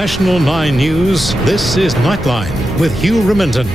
National 9 News, this is Nightline with Hugh Riminton.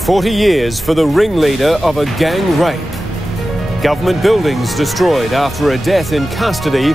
40 years for the ringleader of a gang rape. Government buildings destroyed after a death in custody.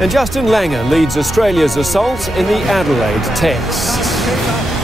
And Justin Langer leads Australia's assault in the Adelaide test.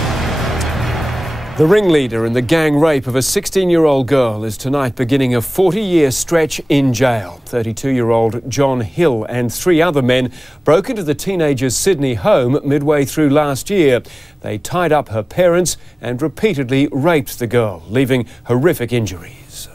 The ringleader in the gang rape of a 16 year old girl is tonight beginning a 40 year stretch in jail. 32 year old John Hill and three other men broke into the teenager's Sydney home midway through last year. They tied up her parents and repeatedly raped the girl, leaving horrific injuries.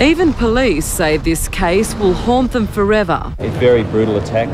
Even police say this case will haunt them forever. A very brutal attack,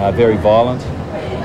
uh, very violent,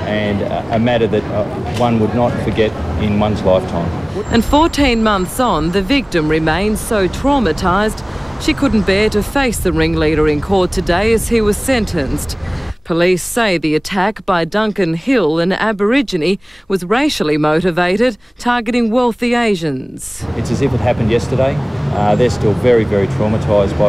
and a matter that uh, one would not forget in one's lifetime. And 14 months on, the victim remains so traumatised she couldn't bear to face the ringleader in court today as he was sentenced. Police say the attack by Duncan Hill, an Aborigine, was racially motivated, targeting wealthy Asians. It's as if it happened yesterday. Uh, they're still very, very traumatised by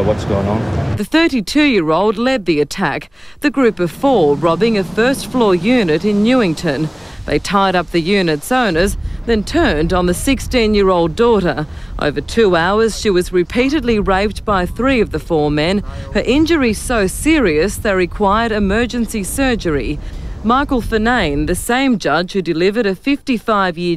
what's going on. The 32 year old led the attack, the group of four robbing a first floor unit in Newington. They tied up the unit's owners, then turned on the 16 year old daughter. Over two hours, she was repeatedly raped by three of the four men. Her injuries so serious they required emergency surgery. Michael Finnane, the same judge who delivered a 55 year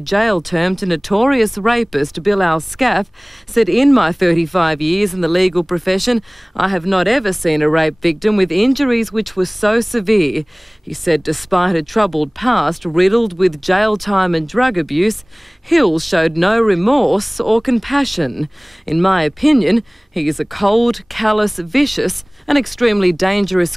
jail term to notorious rapist Bilal Skaf, said in my 35 years in the legal profession, I have not ever seen a rape victim with injuries which were so severe. He said despite a troubled past riddled with jail time and drug abuse, Hill showed no remorse or compassion. In my opinion, he is a cold, callous, vicious, and extremely dangerous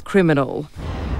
criminal.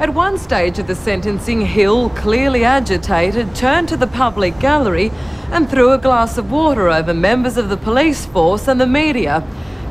At one stage of the Hill, clearly agitated, turned to the public gallery and threw a glass of water over members of the police force and the media,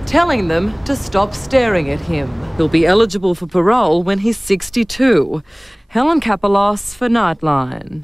telling them to stop staring at him. He'll be eligible for parole when he's 62. Helen Kapelos for Nightline.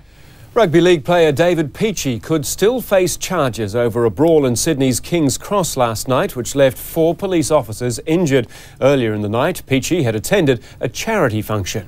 Rugby League player David Peachey could still face charges over a brawl in Sydney's King's Cross last night, which left four police officers injured. Earlier in the night, Peachey had attended a charity function.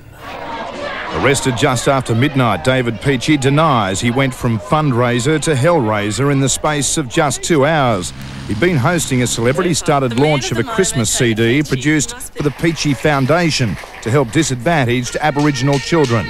Arrested just after midnight, David Peachey denies he went from fundraiser to hellraiser in the space of just two hours. He'd been hosting a celebrity-started launch of a Christmas CD produced for the Peachey Foundation to help disadvantaged Aboriginal children.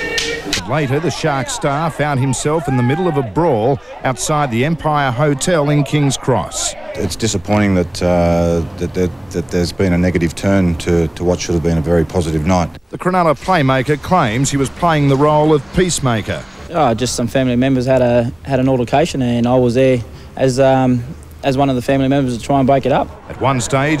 Later, the Shark star found himself in the middle of a brawl outside the Empire Hotel in King's Cross. It's disappointing that, uh, that, that, that, there's been a negative turn to, to what should have been a very positive night. The Cronulla playmaker claims he was playing the role of peacemaker. Oh, just some family members had a had an altercation and I was there as um, as one of the family members to try and break it up. At one stage,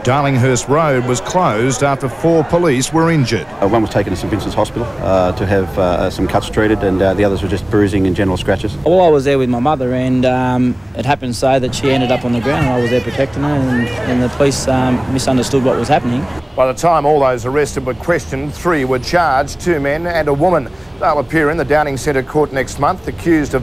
Darlinghurst Road was closed after four police were injured. Uh, one was taken to St Vincent's Hospital uh, to have uh, some cuts treated, and uh, the others were just bruising and general scratches. Well, I was there with my mother, and um, it happened so that she ended up on the ground, and I was there protecting her, and, and the police um, misunderstood what was happening. By the time all those arrested were questioned, three were charged, two men and a woman. They'll appear in the Downing Centre Court next month, accused of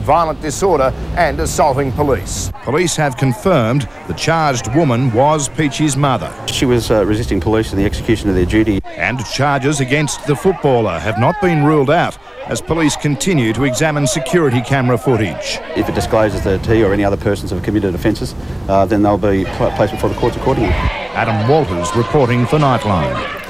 violent disorder and assaulting police. Police have confirmed the charged woman was Peachey's mother. She was uh, resisting police in the execution of their duty. And charges against the footballer have not been ruled out as police continue to examine security camera footage. If it discloses that he or any other persons have committed offences, uh, then they'll be placed before the courts accordingly. Adam Walters reporting for Nightline.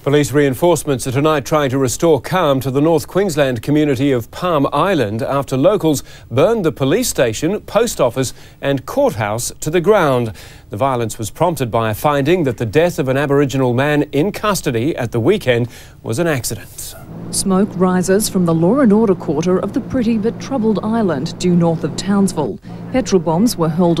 Police reinforcements are tonight trying to restore calm to the North Queensland community of Palm Island after locals burned the police station, post office and courthouse to the ground. The violence was prompted by a finding that the death of an Aboriginal man in custody at the weekend was an accident. Smoke rises from the law and order quarter of the pretty but troubled island due north of Townsville. Petrol bombs were hurled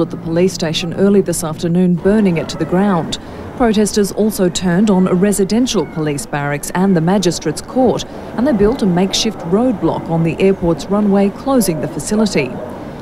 at the police station early this afternoon, burning it to the ground. Protesters also turned on a residential police barracks and the magistrates' court, and they built a makeshift roadblock on the airport's runway, closing the facility.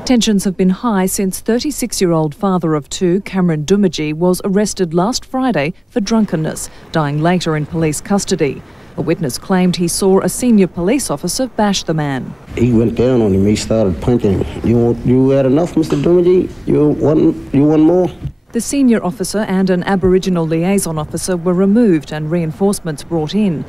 Tensions have been high since 36 year old father of two, Cameron Doomadgee, was arrested last Friday for drunkenness, dying later in police custody. A witness claimed he saw a senior police officer bash the man. He went down on him. He started punching. You, you had enough, Mr. Doomadgee? You want, you want more? The senior officer and an Aboriginal liaison officer were removed and reinforcements brought in.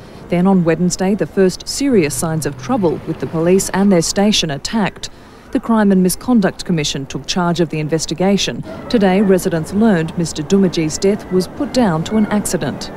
Then on Wednesday, the first serious signs of trouble with the police and their station attacked. The Crime and Misconduct Commission took charge of the investigation. Today, residents learned Mr Doomadgee's death was put down to an accident.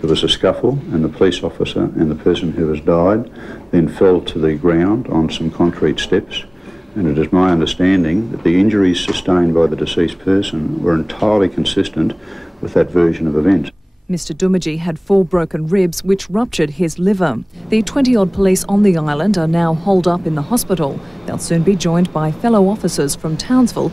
There was a scuffle, and the police officer and the person who has died then fell to the ground on some concrete steps. And it is my understanding that the injuries sustained by the deceased person were entirely consistent with that version of events. Mr Doomadgee had four broken ribs which ruptured his liver. The 20 odd police on the island are now holed up in the hospital. They'll soon be joined by fellow officers from Townsville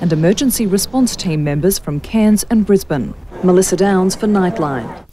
and emergency response team members from Cairns and Brisbane. Melissa Downs for Nightline.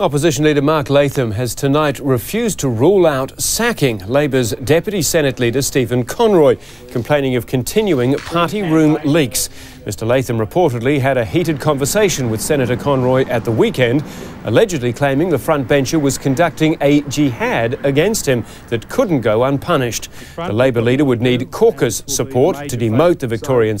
Opposition leader Mark Latham has tonight refused to rule out sacking Labor's Deputy Senate leader Stephen Conroy, complaining of continuing party room leaks. Mr Latham reportedly had a heated conversation with Senator Conroy at the weekend, allegedly claiming the frontbencher was conducting a jihad against him that couldn't go unpunished. The Labor leader would need caucus support to demote the Victorian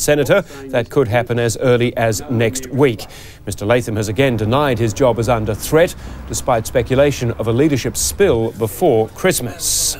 senator. That could happen as early as next week. Mr Latham has again denied his job is under threat, despite speculation of a leadership spill before Christmas.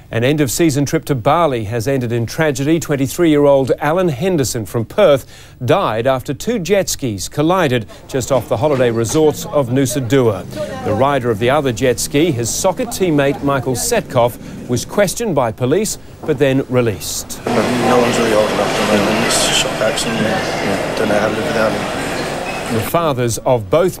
An end of season trip to Bali has ended in tragedy. 23 year old Alan Henderson from Perth died after two jet skis collided just off the holiday resorts of Nusa Dua. The rider of the other jet ski, his soccer teammate Michael Setkoff, was questioned by police but then released. No one's really old enough to know this shock accident. Yeah. Don't know how to live without him. The fathers of both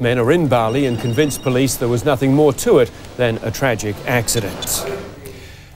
men are in Bali and convinced police there was nothing more to it than a tragic accident.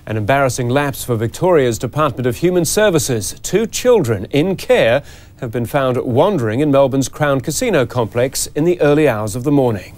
An embarrassing lapse for Victoria's Department of Human Services. Two children in care have been found wandering in Melbourne's Crown Casino complex in the early hours of the morning.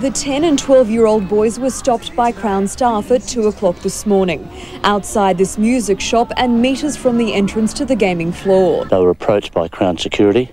The 10 and 12 year old boys were stopped by Crown staff at 2 o'clock this morning, outside this music shop and metres from the entrance to the gaming floor. They were approached by Crown Security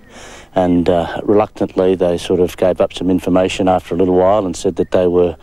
and uh, reluctantly they sort of gave up some information after a little while and said that they were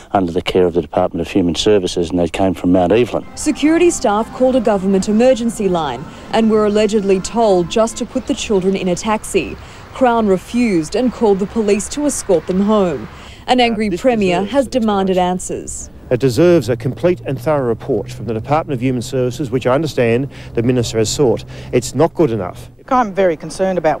under the care of the Department of Human Services and they came from Mount Evelyn. Security staff called a government emergency line and were allegedly told just to put the children in a taxi. Crown refused and called the police to escort them home. An angry uh, Premier has demanded answers. It deserves a complete and thorough report from the Department of Human Services, which I understand the Minister has sought. It's not good enough. I'm very concerned about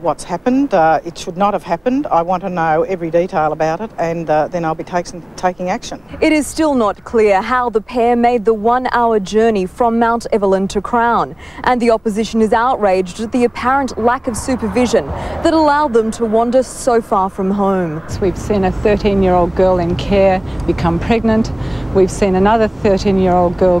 what's happened. Uh, it should not have happened. I want to know every detail about it and uh, then I'll be taking, taking action. It is still not clear how the pair made the one hour journey from Mount Evelyn to Crown. And the opposition is outraged at the apparent lack of supervision that allowed them to wander so far from home. We've seen a 13 year old girl in care become pregnant. We've seen another 13 year old girl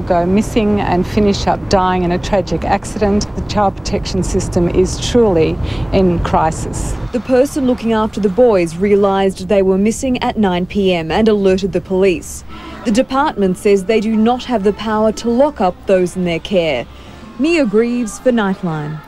go missing and finish up dying in a tragic accident. The child protection system is truly in crisis. The person looking after the boys realised they were missing at 9pm and alerted the police. The department says they do not have the power to lock up those in their care. Mia Greaves for Nightline.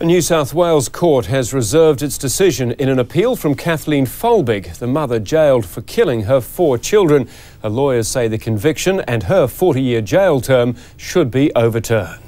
A New South Wales court has reserved its decision in an appeal from Kathleen Folbig, the mother jailed for killing her four children. Her lawyers say the conviction and her 40 year jail term should be overturned.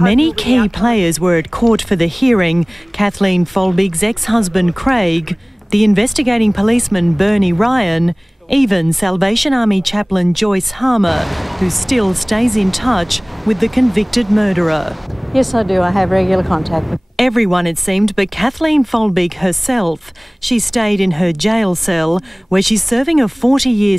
Many key players were at court for the hearing. Kathleen Folbig's ex-husband Craig, the investigating policeman Bernie Ryan, even Salvation Army chaplain Joyce Harmer, who still stays in touch with the convicted murderer. Yes, I do. I have regular contact with Everyone, it seemed, but Kathleen Folbig herself. She stayed in her jail cell where she's serving a 40 year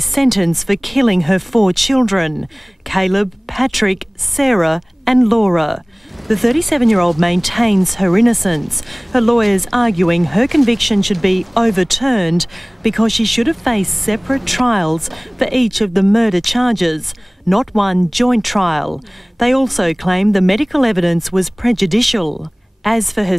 sentence for killing her four children Caleb, Patrick, Sarah, and Laura. The 37 year old maintains her innocence, her lawyers arguing her conviction should be overturned because she should have faced separate trials for each of the murder charges, not one joint trial. They also claim the medical evidence was prejudicial. As for her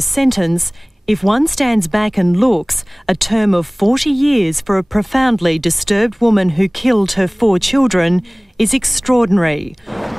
sentence, if one stands back and looks, a term of 40 years for a profoundly disturbed woman who killed her four children is extraordinary.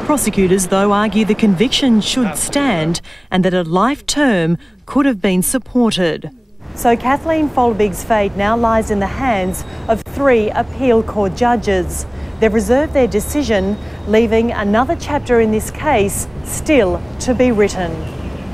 Prosecutors, though, argue the conviction should stand and that a life term could have been supported. So Kathleen Folbig's fate now lies in the hands of three appeal court judges. They've reserved their decision, leaving another chapter in this case still to be written.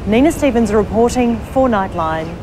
Nina Stevens reporting for Nightline.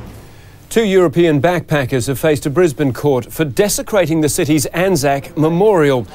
Two European backpackers have faced a Brisbane court for desecrating the city's Anzac Memorial.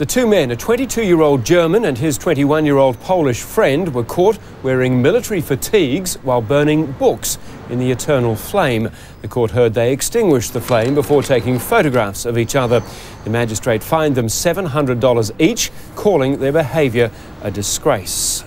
The two men, a 22 year old German and his 21 year old Polish friend, were caught wearing military fatigues while burning books in the eternal flame. The court heard they extinguished the flame before taking photographs of each other. The magistrate fined them $700 each, calling their behaviour a disgrace.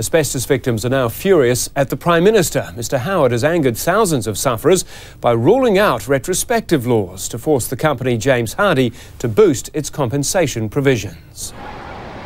Asbestos victims are now furious at the Prime Minister. Mr Howard has angered thousands of sufferers by ruling out retrospective laws to force the company James Hardie to boost its compensation provisions.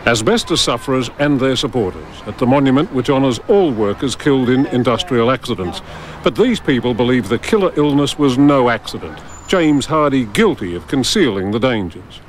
Asbestos sufferers and their supporters at the monument which honours all workers killed in industrial accidents. But these people believe the killer illness was no accident. James Hardie guilty of concealing the dangers.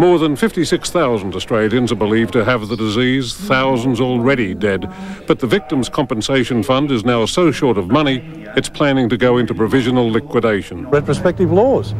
More than 56,000 Australians are believed to have the disease, thousands already dead. But the Victims' Compensation Fund is now so short of money, it's planning to go into provisional liquidation. Retrospective laws,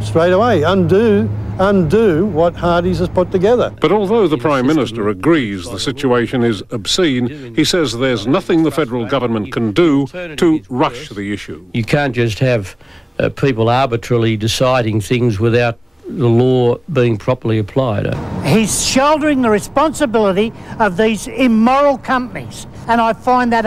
straight away, undo undo what Hardie's has put together. But although the Prime Minister agrees the situation is obscene, he says there's nothing the federal government can do to rush the issue. You can't just have uh, people arbitrarily deciding things without the law being properly applied. He's shouldering the responsibility of these immoral companies, and I find that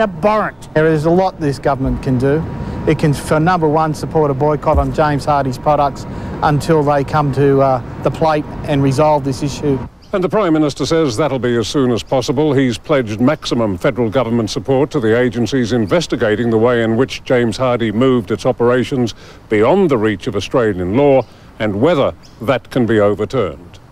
abhorrent. There is a lot this government can do. It can, for number one, support a boycott on James Hardie's products until they come to uh, the plate and resolve this issue. And the Prime Minister says that'll be as soon as possible. He's pledged maximum federal government support to the agencies investigating the way in which James Hardie moved its operations beyond the reach of Australian law and whether that can be overturned.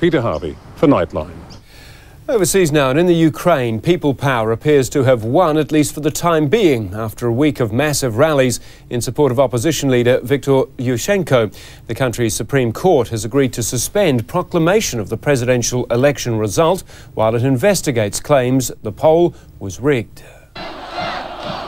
Peter Harvey for Nightline. Overseas now, and in the Ukraine, People Power appears to have won, at least for the time being, after a week of massive rallies in support of opposition leader Viktor Yushchenko. The country's Supreme Court has agreed to suspend proclamation of the presidential election result while it investigates claims the poll was rigged.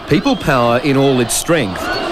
People Power in all its strength.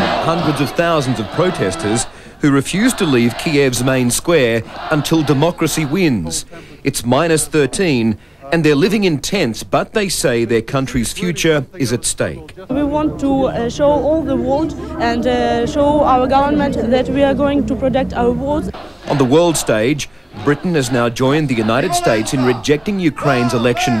Hundreds of thousands of protesters who refuse to leave Kiev's main square until democracy wins. It's minus 13 and they're living in tents, but they say their country's future is at stake. We want to uh, show all the world and uh, show our government that we are going to protect our votes. On the world stage, Britain has now joined the United States in rejecting Ukraine's election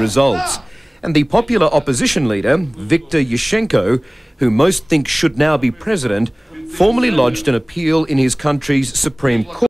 results. And the popular opposition leader, Viktor Yushchenko, who most think should now be president, formally lodged an appeal in his country's Supreme Court.